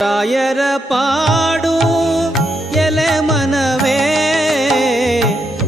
ರಾಯರ ಪಾಡು ಎಲೆ ಮನವೇ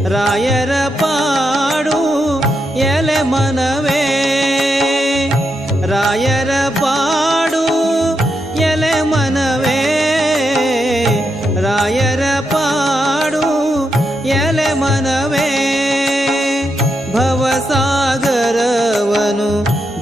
ರಾಯರ ಪಾಡು ಎಲೆ ಮನವೇ ರಾಯರ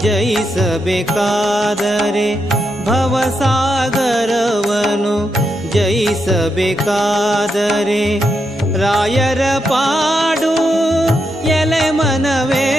ಜಯಿಸಬೇಕಾದರೆ ಭವಸಾಗರವನು ಜಯಿಸಬೇಕಾದರೆ ರಾಯರ ಪಾಡು ಎಲೆ ಮನವೇ,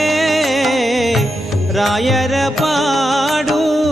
ರಾಯರ ಪಾಡು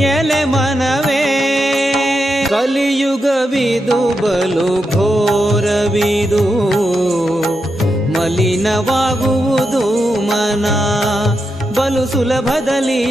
ಎಲೆ ಮನವೇ. ಕಲಿಯುಗವಿದು ಬಲು ಘೋರವಿದು, ಮಲಿನವಾಗುವುದು ಮನ ಬಲು ಸುಲಭದಲ್ಲಿ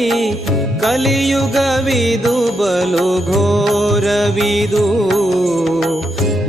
ಕಲಿಯುಗವಿದು ಬಲು ಘೋರವಿದು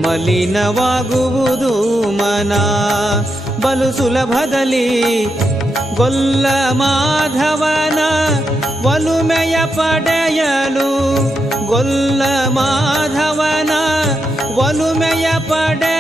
ಮಲಿನವಾಗುವುದು ಮನ ಬಲು ಸುಲಭದಲ್ಲಿ ಗೊಲ್ಲ ಮಾಧವನ ಒಲುಮೆಯ ಪಡೆಯಲು ಗೊಲ್ಲ ಮಾಧವನ ಒಲುಮೆಯ ಪಡೆಯಲು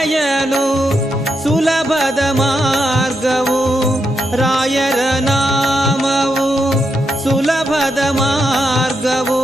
ಸುಲಭದ ಮಾರ್ಗವು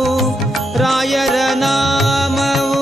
ರಾಯರ ನಾಮವು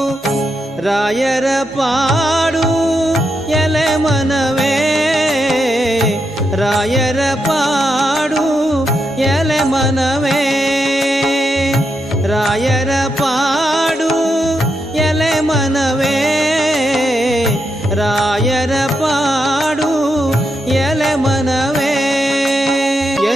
ರಾಯರ ಪಾಡು ಎಲೆ ಮನವೇ ರಾಯರ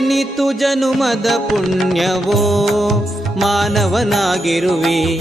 ಎನಿತು ಜನುಮದ ಪುಣ್ಯವೋ ಮಾನವನಾಗಿರುವಿ.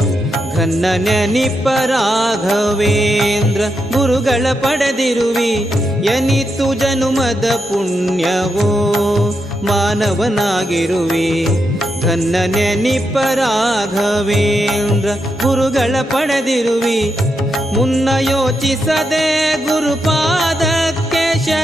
ಘನ್ನ ನೆನಿಪ ರಾಘವೇಂದ್ರ ಗುರುಗಳ ಪಡೆದಿರುವಿ. ಎನಿತು ಜನುಮದ ಪುಣ್ಯವೋ ಮಾನವನಾಗಿರುವಿ. ಘನ್ನ ನೆನಿಪ ರಾಘವೇಂದ್ರ ಗುರುಗಳ ಪಡೆದಿರುವಿ. ಮುನ್ನ ಯೋಚಿಸದೆ ಗುರುಪಾದಕ್ಕೆ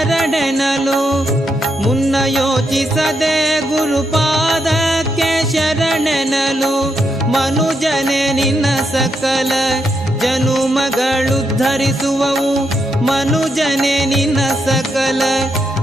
ಶರಣೆನಲು. ಮುನ್ನ ಯೋಚಿಸದೆ ಗುರುಪಾದಕ್ಕೆ ಶರಣೆನಲು. ಮನುಜನೆ ನಿನ್ನ ಸಕಲ ಜನುಮಗಳು ಧರಿಸುವವು. ಮನುಜನೆ ನಿನ್ನ ಸಕಲ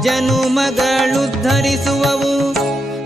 ಜನುಮಗಳು ಧರಿಸುವವು.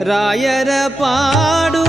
ರಾಯರ ಪಾಡು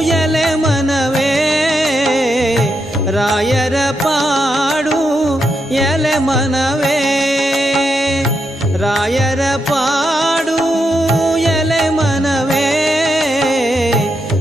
ಎಲೆ ಮನವೇ ರಾಯರ ಪಾಡು ಎಲೆ ಮನವೇ ಪಾಡು ಎಲೆ ಮನವೇ.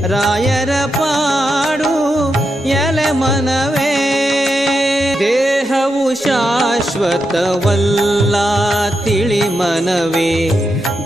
ರಾಯರ ಪಾಡು ಎಲೆ ಮನವೇ. ದೇಹವು ಶಾಶ್ವತವಲ್ಲ ತಿಳಿ ಮನವೇ.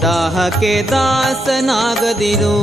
ದಾಹಕ್ಕೆ ದಾಸನಾಗದಿರು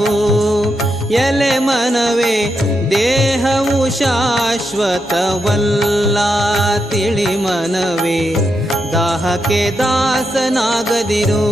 ಎಲೆ ಮನವೇ. ದೇಹವು ಶಾಶ್ವತವಲ್ಲ ತಿಳಿ ಮನವೇ. ದಾಹಕ್ಕೆ ದಾಸನಾಗದಿರು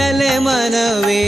ಎಲೆ ಮನವೇ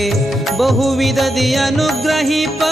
ಬಹುವಿಧದಿ ಅನುಗ್ರಹಿಪ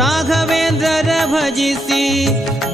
ರಾಘವೇಂದ್ರರ ಭಜಿಸಿ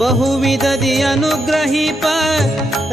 ಬಹುವಿಧದಿ ಅನುಗ್ರಹಿಪ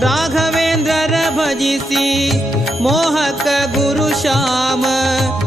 ರಾಘವೇಂದ್ರರ ಭಜಿಸಿ ಮೋಹಕ ಗುರು ಶ್ಯಾಮ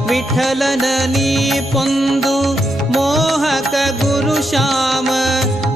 ವಿಠಲನ ನೀ ಪೊಂದು ಮೋಹಕ ಗುರು ಶ್ಯಾಮ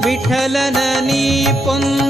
ವಿಠಲನ ನೀ ಪೊಂದು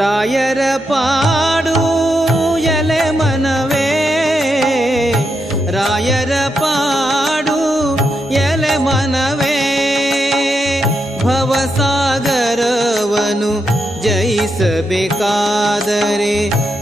ರಾಯರ ಪಾಡು ಎಲೆ ಮನವೇ ರಾಯರ ಪಾಡು ಎಲೆ ಮನವೇ ಭವಸಾಗರವನು ಜಯಿಸಬೇಕಾದರೆ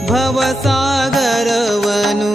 ಭವಸಾಗರವನು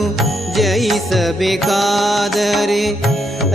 ಜಯಿಸಬೇಕಾದರೆ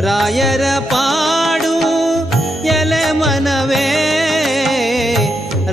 ರಾಯರ ಪಾಡು ಎಲೆ ಮನವೇ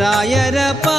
ರಾಯರ ಪಾಡು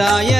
ಪಾಡು ಎಲೆ ಮನವೇ ರಾಯ